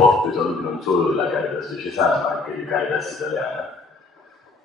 di salute non solo della Caritas diocesana ma anche di Caritas italiana.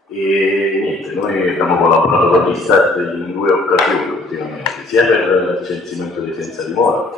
E niente, noi abbiamo collaborato con l'Istat in due occasioni ultimamente, sia per il censimento dei senza dimora,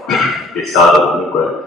che è stato comunque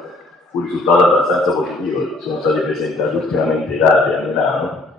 un risultato abbastanza positivo, sono stati presentati ultimamente i dati a Milano,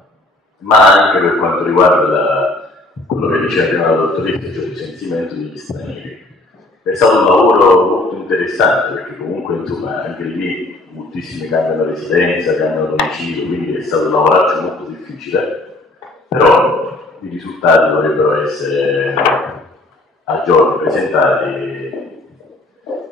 ma anche per quanto riguarda la, quello che diceva prima la dottoressa, cioè il censimento degli stranieri. È stato un lavoro molto interessante perché comunque insomma anche lì moltissimi cambiano residenza, cambiano domicilio, quindi è stato un lavoraccio molto difficile, però i risultati dovrebbero essere a giorno presentati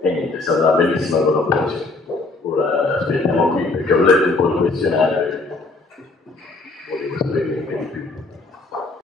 e niente, è stata una bellissima collaborazione. Ora aspettiamo qui perché ho letto un po' il questionario e volevo sapere un po' di più.